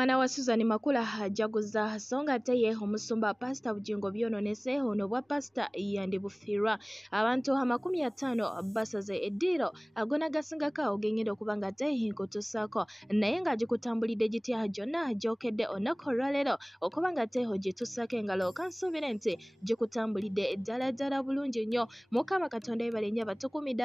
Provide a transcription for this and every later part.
omwana wa susan makula ajaguza so nga ate ye omusumba pasita bugingo byononese ono bwa pasita yandibufirwa abantu amakumi ataano basaze eddiiro agona gasingako ogengenda okuba nga ate nkutusaako naye ng'agikutambulidde gitya gyonna gyokedde olunaku olwaleero okuba nga ate ogituusako engalo kansuubire nti gikutambulidde eddala ddala bulungi nnyo. Mukama katonda ebale nnyo abatukumidde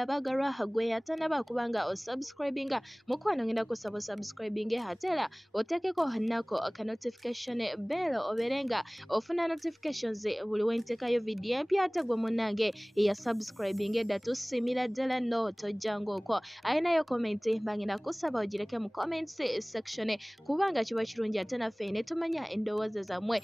abaagalwa gwe atanaba kubanga osubscribinga. Mukwano ngenda kusaba osubscribinge ate era oteekeko nako ka notification bell obeere nga ofuna notifications buli wenteekayo vidiyo empya ate gwe munnange eya subscribing edda tusimira ddala no tojjanga okwo ayinayo komenti mbangenda kusaba ogireke mu comments section kubanga kiba kirungi ate naffe ne tumanya endowooza zammwe.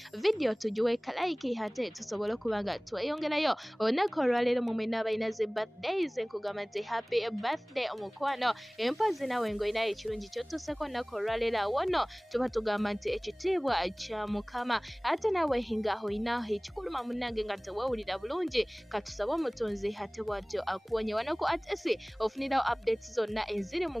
Vidiyo tugiwe kalaiki ate tusobole okuba nga tweyongerayo. Olunaku olwaleero mu mwena abalina zi birthdays nkugamba nti happy birthday omukwano empozi nawe ng'olinayo ekirungi kyotuuseko olunaku olwaleero awono tuba tugamba nti ekitiibwa kya mukama. Ate nawe nga olina ekikuluma munnange nga teweewulira bulungi. Katusabe omutonzi ate bw'atyo akuwonye. Wano ku atesi ofunirawo updates zonna eziri mu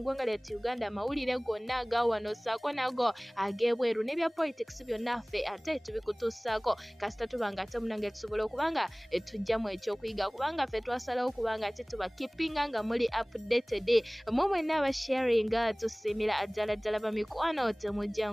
ggwanga lyattu uganda amawulire gonna aga wano saako nago. Ag'ebweru n'ebya politics byonna ffe ate tubikutuusaako. Kasita tuba nga ate munnange tusobole okuba nga tujjamu ekyokuyiga. Kubanga ffe twasalawo okuba nga ate tuba keepinga nga muli updated. Mu mwenna abasharinga tusiimira ddala ddala bamikwano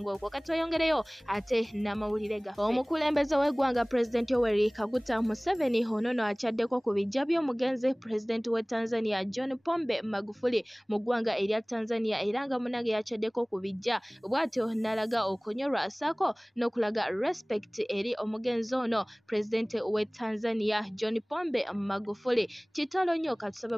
temujjangu okwo katweyongereyo ate n'amawulire gaffe. Omukulembeze w'eggwanga pulezidenti yoweri kaguta museveni ono no akyaddeko ku bijja by'omugenzi pulezidenti w'e tanzania john pombe magufuli mu ggwanga erya tanzania era nga munange yakyaddeko ku bijja bw'atyo n'alaga okunyolwa asaako n'okulaga respect eri omugenzi ono pulezidenti w'e tanzania john pombe magufuli. Kitalo nnyo katusabe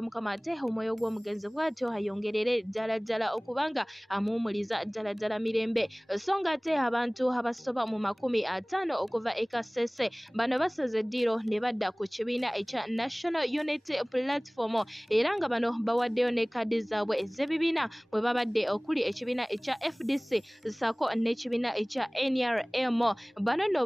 mukama ate omwoyo gw'omugenzi bw'atyo ayongerere ddala ddala okubanga amuwumuliza ddala ddala mirembe so nga ate abantu abasoba mu makumi ataano okuva e kasese. Bano basaze eddiiro ne badda ku kibiina ekya national unity platform. Era nga bano bawaddeyo ne kaadi zaabwe ez'ebibiina. Bwe babadde okuli ekibiina ekya fdc saako n'ekibiina ekya nrm bano nno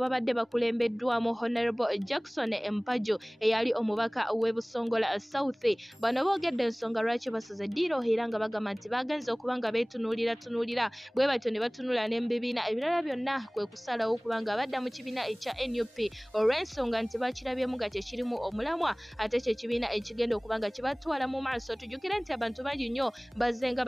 babadde bakulembeddwamu honorable jackson empaju eyali omubaka w'e busongola south. Bano boogedde ensonga lwaki basaze eddiiro era nga bagamba nti bagenze okuba nga beetunuulira tunuulira bwe batyo ne batunula ne mu bibiina ebirala byonna kwe kusalawo okuba nga badda mu kibiina ekya nup olw'ensonga nti bakirabyemu nga kyekirimu omulamwa ate kyekibiina ekigenda okuba nga kibatwala mu maaso tujjukire nti abantu bangi nnyo bazze nga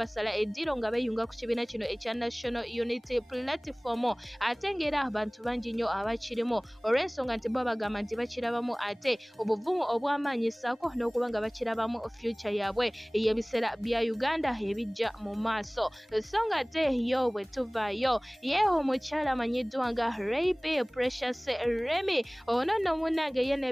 basala eddiiro nga beeyunga ku kibiina kino ekya national unity platform. Ate ng'era abantu bangi nnyo abakirimu olw'ensonga nti bo bagamba nti bakirabamu ate obuvumu obw'amaanyi ssaako n'okuba nga bakirabamu future yaabwe ey'ebiseera bya uganda ebijja mu maaso. So nga ate yo bwe tuvaayo ye omukyala amanyiddwa nga rape precious remy. Ono nno munnange ye ne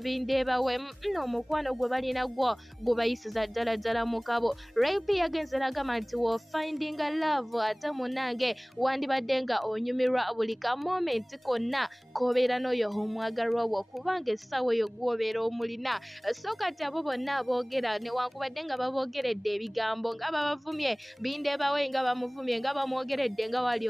bindeebawe nno omukwano gwe balina gwo gubayisiza ddala ddala mu kabo. Rape yagenze nagamba nti wofindinga love. Ate munnange wandibadde nga onyumirwa buli ka moment konna k'obeera n'oyo omwagalwa wo kubanga essaawa eyo gw'obeera omulina. So kati abo bonna aboogera newankubadde nga baboogeredde ebigambo nga babavumye bindeebawe nga bamuvumye nga bamwogeredde nga wali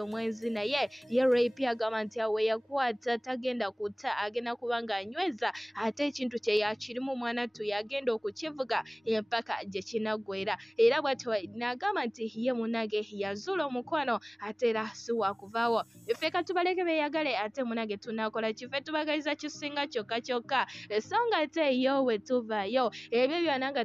omwenzi naye ye rape agamba nti awe yakwata tagenda kutta agenda kuba nga anyweza ate ekintu kye yakirimu mwanattu yagenda okukivuga empaka gye kinaggwera era bwatyo n'agamba nti ye munange yazuula omukwano ate era si wakuvaawo ffe katubaleke beeyagale ate munange tunakola kife tubagaliza kisinga kyokka kyokka. So nga ate yo we tuvaayo. Ebyo byonna nga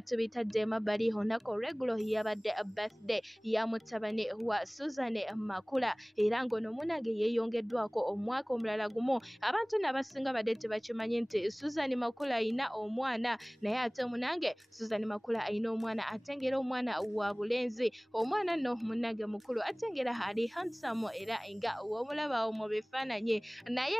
tubitadde emabbali olunaku olwegulo yabadde birthday ya mutabani wa susan makula era ng'ono munange yeeyongeddwako omwaka omulala gumu. Abantu n'abasinga badde tebakimanyi nti susan makula ayina omwana naye ate munange susan makula ayina omwana ate ngera omwana wa bulenzi. Omwana nno munange mukulu ate ngera ali handsome era nga womulabawo mu bifaananyi. Naye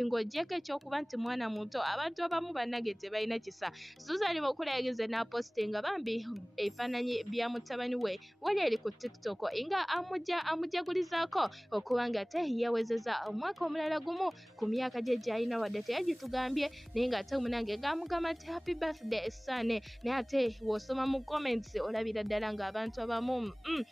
ng'ogyeko ekyokuba nti mwana muto abantu abamu bannange tebalina kisa. Susan makula yagenze n'apostinga bambi ebifaananyi bya mutabani we wali eri ku tiktok nga amujja amujagulizaako okuba nga ate yawezeza omwaka omulala gumu ku myaka gye gy'alina wadde teyagitugambye naye ng'ate munange gaamugamba nti happy birthday sane naye ate w'osoma mu comments olabira ddala ng'abantu abamu mm,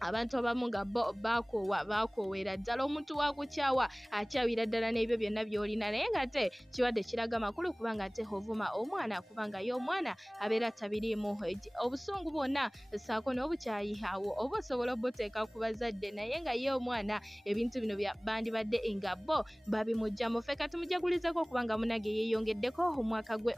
abantu abamu nga bo bakoowa bakoowera ddala omuntu wakukyawa akyawira ddala n'ebyo byonna by'olina. Naye nga te kirwadde kiraga makulu kubanga te ovuma omwana kubanga ye omwana abeera tabiriimu obusungu bwonna saako n'obukyayi awo oba osobola obuteeka ku bazadde naye nga ye omwana ebintu bino bandibadde nga bo babimugjamu ffe katumujagulizeko kubanga munage yeeyongeddeko omwaka gwe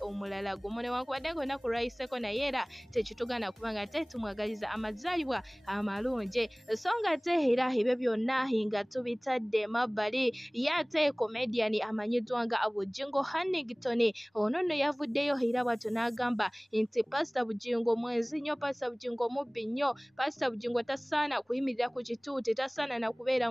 omulala gumu newankubadde ngaolunaku lwayiseko naye era tekitugana kubanga te tumwagaliza amazaalibwa amalungi nje so nga te era ebyo byonna nga tubitadde mabbali. Ye ate comedian amanyiddwa nga bujingo hannington ono nno yavuddeyo era bw'atyo n'agamba nti pasita bujingo mwezi nnyo pasita bujingo mubbi nnyo. Pasita bujingo tasaana kuyimirira ku kituuti tasaana na kubeera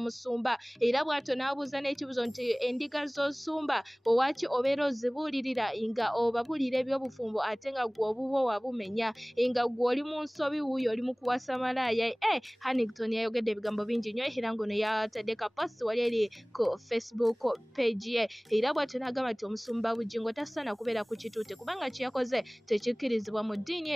musumba. Era bw'atyo n'abuuza n'ekibuzo nti endiga z'osumba owaki obeera ozibuulirira? Nga obabuulira ebyobufumbo ate nga gwe obuba wabumenya nga gwe oli mu nsobi wuuyo oli mu kuwasa malaaya? E Hannington yayogedde ebigambo bingi nnyo era ngono yatadde ka post wali eri ku Facebook page ye. Era bw'atyo n'agamba nti omusumba bujingo tasaana kubeera ku kituute kubanga kye yakoze tekikkirizibwa mu ddiini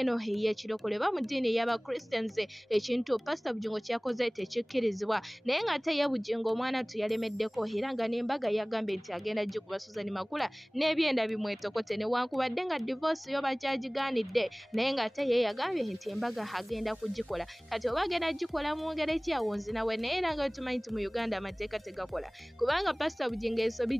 eno ey'ekirokole oba mu ddiini ey'aba-Christians ekintu pastor bujingo kye yakoze tekikkirizibwa. Naye ng'ate ye bujingo omwana tu yalemeddeko era nga n'embaga yagambye nti agenda gikuba Susan Makula n'ebyenda bimwetokote newankubadde nga divorce yo bakyagigaanidde. Naye ng'ate ye yagambye nti embaga agenda kugikola. Kati oba agenda gikola akola mu ngeri ki? Awo nzina we naye era nga tumanyi nti mu uganda amateeka tegakola. Kubanga pasita bujinga ensobi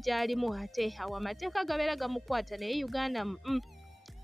gy'alimu ate. Awo amateeka gabeera gamukwata naye uganda mm,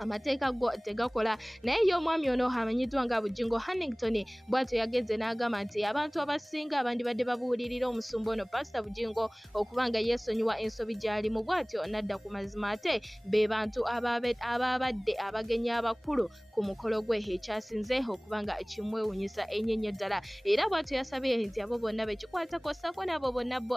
amateeka go tegakola naye ye omwami ono amanyiddwa nga bujingo hannington bw'atyo yagenze n'agamba nti abantu abasinga abandibadde babuulirira omusumba ono pasita bujingo okuba nga yeesonyiwa ensobi gy'alimu bw'atyo n'adda ku mazima ate be bantu ababadde abagenyi abakulu ku mukolo gwe ekyasinze okuba nga kimwewunyisa ennyo ennyo ddala. Era bw'atyo yasabye nti abo bonna bekikwatako ssaako n'abo bonna bo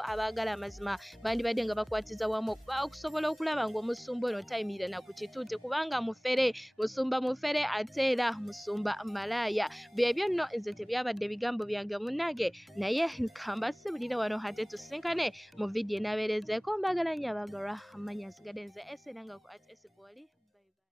abaagala amazima bandibadde nga bakwatiza wamu okusobola okulaba ng'omusumba ono tayimirira na ku kituuti kubanga mufere musumba mufere ate era musumba malaaya. Byebyo nno nze tebyabadde bigambo byange munnage naye kambasibulire wano ate tusinkane mu vidiyo enabeerezeeko mbagala nnyo abagalwa amanyi asigadde nze ese era nga ku at esiboli